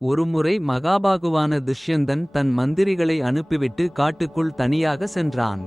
ஒருமுறை மகாபாகுவான துஷ்யந்தன் தன் மந்திரிகளை அனுப்பிவிட்டு காட்டுக்குள் தனியாக சென்றான்.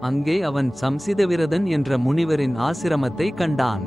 அங்கே அவன் சம்சிதவிரதன் என்ற முனிவரின் ஆசிரமத்தை கண்டான்.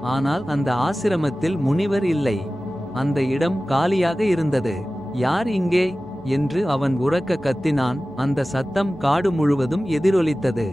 ஆனால் அந்த ஆசிரமத்தில் முனிவர் இல்லை. அந்த இடம் காலியாக இருந்தது. யார் இங்கே என்று அவன் உறக்க கத்தினான். அந்த சத்தம் காடு முழுவதும் எதிரொலித்தது.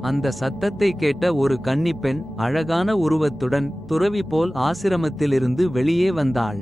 அந்த சத்தத்தை கேட்ட ஒரு கன்னிப்பெண் அழகான உருவத்துடன் துறவி போல் ஆசிரமத்திலிருந்து வெளியே வந்தாள்.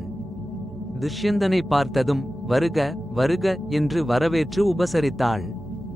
துஷ்யந்தனை பார்த்ததும் வருக வருக என்று வரவேற்று உபசரித்தாள்.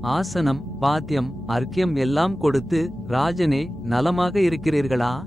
ஆசனம் பாத்தியம் அர்க்கியம் எல்லாம் கொடுத்து ராஜனே நலமாக இருக்கிறீர்களா.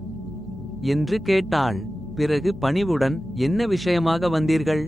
என்று கேட்டாள் பிறகு பணிவுடன் என்ன விஷயமாக வந்தீர்கள்.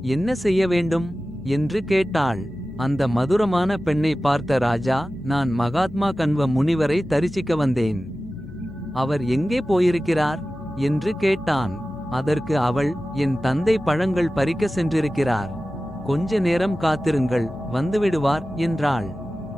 என்ன செய்ய வேண்டும் என்று கேட்டாள். அந்த மதுரமான பெண்ணை பார்த்த ராஜா நான் மகாத்மா கண்வ முனிவரை தரிசிக்க வந்தேன். அவர் எங்கே போயிருக்கிறார் என்று கேட்டான். அதற்கு அவள் என் தந்தை பழங்கள் பறிக்க சென்றிருக்கிறார். கொஞ்ச நேரம் காத்திருங்கள் வந்துவிடுவார் என்றாள்.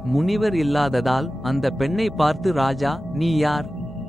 முனிவர் இல்லாததால் அந்த பெண்ணை பார்த்து ராஜா நீ யார்.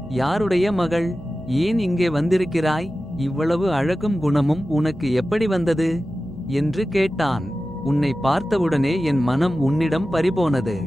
யாருடைய மகள் ஏன் இங்கே வந்திருக்கிறாய். இவ்வளவு அழகும் குணமும் உனக்கு எப்படி வந்தது. என்று கேட்டான் உன்னை பார்த்தவுடனே என் மனம் உன்னிடம் பறிபோனது.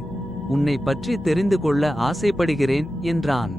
உன்னை பற்றி தெரிந்து கொள்ள ஆசைப்படுகிறேன் என்றான்.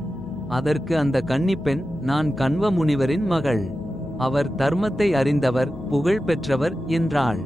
அதற்கு அந்த கன்னிப்பெண் நான் கண்வ முனிவரின் மகள். அவர் தர்மத்தை அறிந்தவர் புகழ் பெற்றவர் என்றாள்.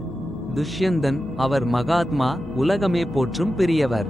துஷ்யந்தன் அவர் மகாத்மா உலகமே போற்றும் பெரியவர்.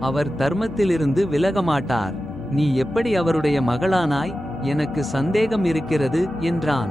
அவர் தர்மத்திலிருந்து விலகமாட்டார். நீ எப்படி அவருடைய மகளானாய் எனக்கு சந்தேகம் இருக்கிறது என்றான்.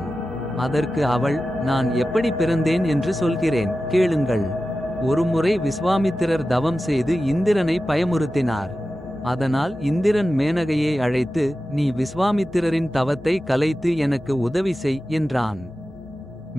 அதற்கு அவள் நான் எப்படி பிறந்தேன் என்று சொல்கிறேன் கேளுங்கள். ஒருமுறை விஸ்வாமித்திரர் தவம் செய்து இந்திரனை பயமுறுத்தினார். அதனால் இந்திரன் மேனகையை அழைத்து நீ விஸ்வாமித்திரரின் தவத்தை கலைத்து எனக்கு உதவி செய் என்றான்.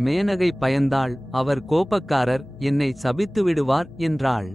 மேனகை பயந்தாள் அவர் கோபக்காரர் என்னை சபித்து விடுவார் என்றாள்.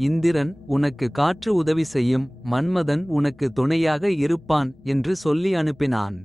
இந்திரன் உனக்கு காற்று உதவி செய்யும் மன்மதன் உனக்கு துணையாக இருப்பான் என்று சொல்லி அனுப்பினான்.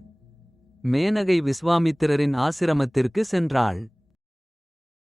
மேனகை விஸ்வாமித்திரரின் ஆசிரமத்திற்கு சென்றாள்.